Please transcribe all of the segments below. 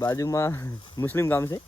બાજુમાં મુસ્લિમ ગામ છે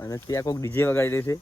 અને ત્યાં કોઈક ડીજે વગાડી રહ્યું છે.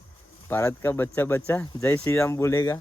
ભારત કા બચ્ચા બચ્ચા, જય શ્રી રામ બોલેગા.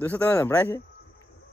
દોસ્તો, તમે સંભળાય છે?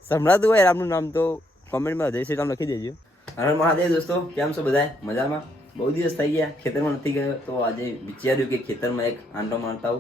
સંભળાતું હોય રામનું નામ તો કોમેન્ટમાં જય શ્રી રામ લખી દેજો. હર મહાદેવ દોસ્તો, કેમ છો બધા મજામાં? બહુ દિવસ થઈ ગયા, ખેતરમાં નથી ગયો, તો આજે વિચાર્યું કે ખેતરમાં એક આંટો મારતા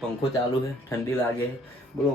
પંખો ચાલુ છે, ઠંડી લાગે. બોલો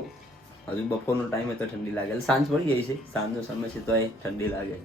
હજુ બપોરનો ટાઈમ હોય તો ઠંડી લાગે. એટલે સાંજ પડી ગઈ છે. સાંજનો સમય છે તો એ ઠંડી લાગે.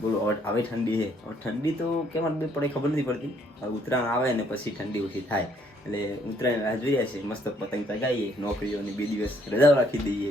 બોલો, હવે ઠંડી છે. હવે ઠંડી તો કેમ આટલી પડે ખબર નથી પડતી. હવે ઉત્તરાયણ આવે ને પછી ઠંડી ઓછી થાય. એટલે ઉત્તરાયણ રાહ જોઈએ છે મસ્ત પતંગ ચગાવીએ, નોકરીઓની બે દિવસ રજાઓ રાખી દઈએ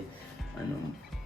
અને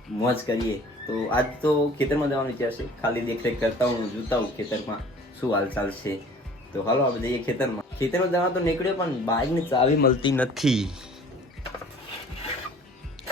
મોજ કરીએ. તો આજ તો ખેતરમાં જવાનો વિચાર છે. ખાલી દેખરેખ કરતા હું જોતા હું ખેતરમાં શું હાલચાલ છે. તો હાલો આપણે જઈએ ખેતરમાં. ખેતરમાં જવા તો નીકળ્યો પણ બાઇકની ચાવી મળતી નથી.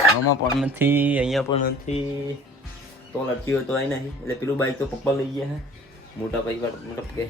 આમાં પણ નથી અહીંયા પણ નથી. તો લટકી હોય તો અહીં નહીં. એટલે પેલું બાઈક તો પપ્પા લઈ ગયા હે. મોટા ભાઈ મતલબ કે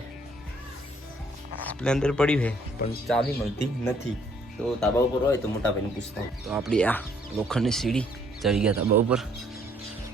સ્પ્લેન્ડર પડ્યું છે પણ ચાવી મળતી નથી. તો તાબા ઉપર હોય તો મોટા ભાઈને પૂછતા તો આપણી આ લોખંડની સીડી ચડી ગયા તાબા ઉપર.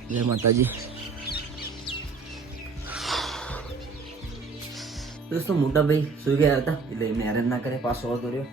જય માતાજી. દોસ્તો મોટા ભાઈ સુઈ ગયા હતા. એટલે એમને હેરાન ના કરે પાછો કોલ કર્યો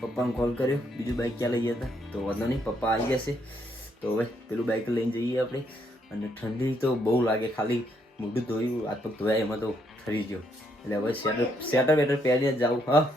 પપ્પાને કોલ કર્યો. બીજું બાઇક ક્યાં લઈ ગયા હતા? તો વાંધો નહીં, પપ્પા આવી ગયા છે. તો હવે પેલું બાઇક લઈને જઈએ આપણે. અને ઠંડી તો બહુ લાગે, ખાલી મોઢું ધોયું, હાથ પગ ધોયા, એમાં તો ઠરી ગયો. એટલે હવે સ્વેટર સ્વેટર વેટર પહેરીને જ જાઉં. હા.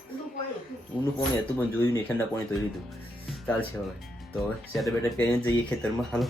ઊંડું પાણી હતું, પણ જોયું નહીં, ઠંડા પાણી ધોઈ લીધું. ચાલશે હવે. તો હવે સ્વેટર બેટર પહેરીને જઈએ ખેતરમાં. હાલો.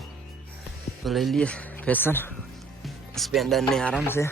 તો લઈ લઈએ ફેશન. સ્પેન્ડર ને આરામ છે.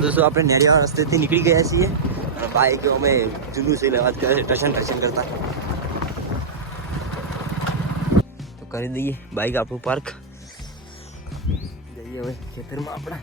દોસ્તો, આપણે નેરિયા રસ્તેથી નીકળી ગયા છીએ. બાઈક અમે જુદું છે વાત કરે છે ટચન ટચન કરતા તો કરી દઈએ બાઈક આપણું પાર્ક જઈએ હવે ખેતરમાં આપણા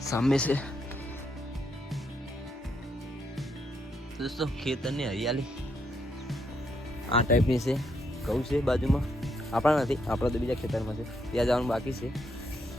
સામે છે દોસ્તો ખેતરની હરિયાળી આ ટાઈપની છે ઘઉં છે બાજુમાં આપણા નથી આપણા તો બીજા ખેતરમાં છે ત્યાં જવાનું બાકી છે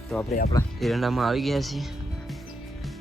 તો આપણે આપણા એરંડામાં આવી ગયા છીએ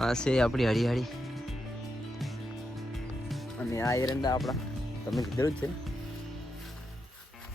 આ છે આપણી હરિયાળી અને આ એરંડા આપણા, તમે કીધેલું જ છે.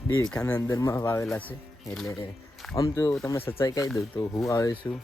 બે વીઘાના અંદરમાં વાવેલા છે. એટલે આમ તો તમને સચ્ચાઈ કહી દઉં તો હું આવે છું.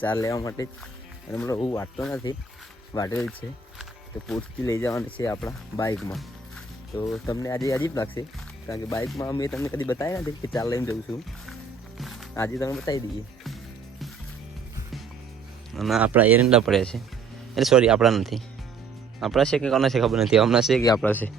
ચાર લેવા માટે અને મતલબ હું વાટતો નથી. વાટેલ છે. તો પોટથી લઈ જવાની છે આપણા બાઇકમાં. તો તમને આજે અજીબ લાગશે, કારણ કે બાઇકમાં મેં તમને કદી બતાવ્યા નથી કે ચાલ લઈને જઉં છું. આજે તમે બતાવી દઈએ. અને આપણા એરંડા પડ્યા છે. એટલે સોરી આપણા નથી. આપણા છે કે કોના છે ખબર નથી. હમણાં છે કે આપણા છે.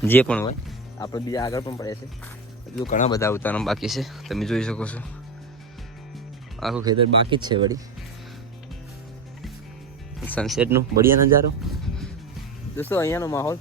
જે પણ હોય. આપણે બીજા આગળ પણ પડ્યા છે. હજુ ઘણા બધા ઉતારવા બાકી છે. તમે જોઈ શકો છો. આખું ખેતર બાકી જ છે વળી. સનસેટનું બઢિયા નજારો. દોસ્તો, અહીંયાનો માહોલ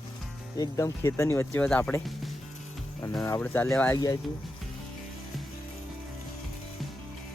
એકદમ ખેતરની વચ્ચે વચ્ચે આપણે. અને આપણે ચાલ્યા આવી ગયા છીએ.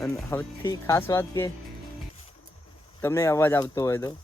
અને સૌથી ખાસ વાત કે, તમને અવાજ આવતો હોય તો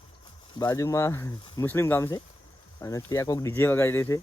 બાજુમાં મુસ્લિમ ગામ છે અને ત્યાં કોઈક ડીજે વગાડી રહ્યું છે.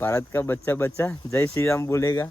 ભારત કા બચ્ચા બચ્ચા, જય શ્રી રામ બોલેગા.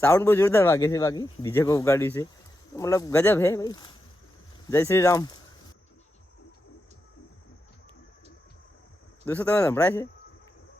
સાઉન્ડ બહુ જોરદાર વાગે છે બાકી. ડીજે કોઈ વગાડ્યું છે. મતલબ ગજબ હે ભાઈ. જય શ્રી રામ દોસ્તો, તમે સંભળાય છે?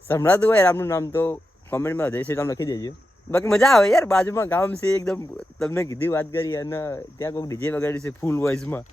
સંભળાતું હોય રામનું નામ તો કોમેન્ટમાં જય શ્રી રામ લખી દેજો. બાકી મજા આવે યાર, બાજુમાં ગામ છે, એકદમ તમને કીધી વાત કરી અને ત્યાં કોઈક ડીજે વગાડ્યું છે ફૂલ વોઇસમાં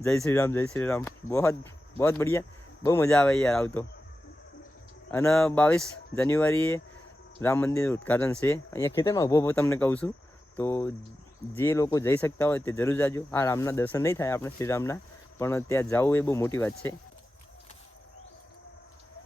જય શ્રી રામ, જય શ્રી રામ. બહુ બહુ બઢિયા. બહુ મજા આવે યાર આવતો. અને બાવીસ જાન્યુઆરીએ રામ મંદિરનું ઉદ્ઘાટન છે. અહીંયા ખેતરમાં ઊભો તમને કહું છું. તો જે લોકો જઈ શકતા હોય તે જરૂર જાજો. આ રામના દર્શન નહીં થાય આપણે શ્રી રામના, પણ ત્યાં જવું એ બહુ મોટી વાત છે.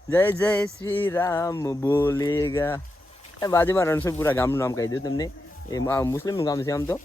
જય જય શ્રી રામ બોલેગા. બાજુમાં રણછોડપુરા ગામનું નામ કહી દઉં તમને. એ મુસ્લિમનું ગામ છે આમ તો.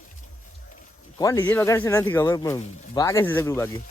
કોણ ડીજે વગાડે છે નથી ખબર પણ વાગે છે જબરું બાકી.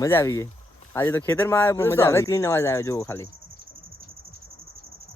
મજા આવી ગઈ. આજે તો ખેતરમાં આવે પણ મજા આવે ક્લીન અવાજ આવે જોવો ખાલી.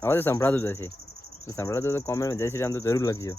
હવે તો સંભળાતું જ હશે. સંભળાતું તો કોમેન્ટમાં જય શ્રી રામ તો જરૂર લખજો.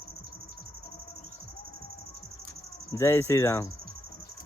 જય શ્રી રામ.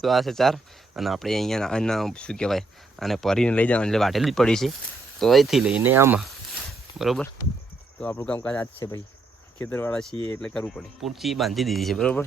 તો આ છે ચાર અને આપણે અહીંયા એના શું કહેવાય આને ભરીને લઈ જવાનું એટલે વાટેલી જ પડી છે. તો અહીંથી લઈને આમાં. બરોબર? તો આપણું કામકાજ આજ છે ભાઈ. ખેતરવાળા છીએ એટલે કરવું પડે. પૂરચી બાંધી દીધી છે બરોબર?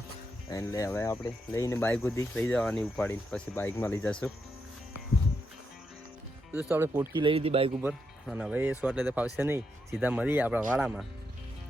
એટલે હવે આપણે લઈને બાઇક સુધી લઈ જવાની ઉપાડીને પછી બાઇકમાં લઈ જશું. દોસ્તો આપણે પોટકી લઈ લીધી બાઇક ઉપર. અને હવે એ શોર્ટ લેતા ફાવશે નહીં. સીધા મળીએ આપણા વાડામાં.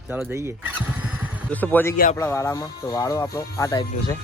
ચાલો જઈએ. દોસ્તો પહોંચી ગયા આપણા વાડામાં. તો વાડો આપણો આ ટાઈપનો છે.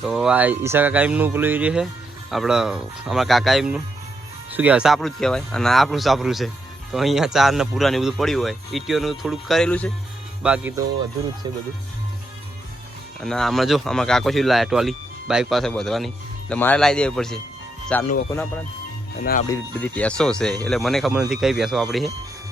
તો આ ઈશા કાકા એમનું પેલું એરિયા છે. આપણા અમારા કાકા એમનું. શું કહેવાય? સાપરું જ કહેવાય. અને આપણું સાપરું છે. તો અહીંયા ચાર ને પૂરા ને બધું પડ્યું હોય. ઈટીઓનું થોડુંક કરેલું છે. બાકી તો અધૂરું જ છે બધું. અને આમાં જો, આમાં કાકો શું લાયા ટોલી બાઇક પાસે બધવાની એટલે મારે લાવી દેવી પડશે. ચારનું વખો ના પડે અને આપણી બધી ભેંસો છે. એટલે મને ખબર નથી કઈ ભેંસો આપણી છે.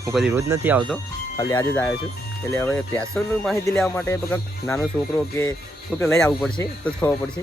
હું કદી રોજ નથી આવતો. ખાલી આજે જ આવ્યો છું. એટલે હવે ભેંસોની માહિતી લેવા માટે કંઈક નાનો છોકરો કે કોઈકને લઈ આવવું પડશે, તો જ ખબર પડશે.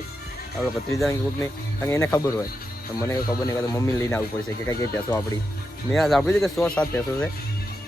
આપણે ભત્રીજાને કોઈકને કારણ એને ખબર હોય. મને કંઈ ખબર નહીં. કાં તો મમ્મીને લઈને આવવું પડશે કે કઈ કઈ ભેંસો આપણી. મેં આ આપણી છે કે સો સાત ભેંસો છે.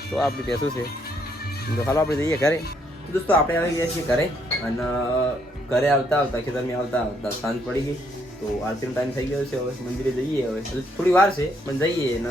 તો આપણી ભેંસો છે. તો હાલો આપણે જઈએ ઘરે. દોસ્તો, આપણે આવી ગયા છીએ ઘરે અને ઘરે આવતા આવતા, ખેતરમાં આવતા આવતા સાંજ પડી ગઈ. તો આરતીનો ટાઈમ થઈ ગયો છે, હવે મંદિરે જઈએ. હવે થોડી વાર છે, પણ જઈએ અને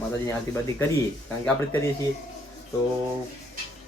માતાજીની આરતી બારતી કરીએ, કારણ કે આપણે જ કરીએ છીએ. તો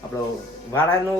આપણો વાળાનો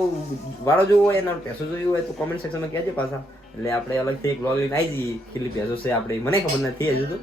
વાળો જોવો હોય, એના પૈસો જોયું હોય, તો કોમેન્ટ સેક્શનમાં કહેજો પાછા. એટલે આપણે અલગથી એક બ્લોગ લઈને આવી જઈએ. કેટલી પૈસો છે, આપણે, મને ખબર નથી, હજુ તો.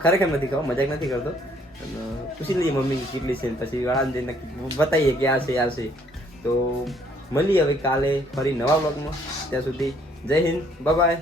ખરેખર નથી ખબર, મજાક નથી કરતો. અને પૂછી લઈએ મમ્મી કેટલી છે પછી વાળાને બતાવીએ કે આ છે આ છે તો મળીએ હવે કાલે ફરી નવા વ્લોગમાં ત્યાં સુધી જય હિન્દ બાય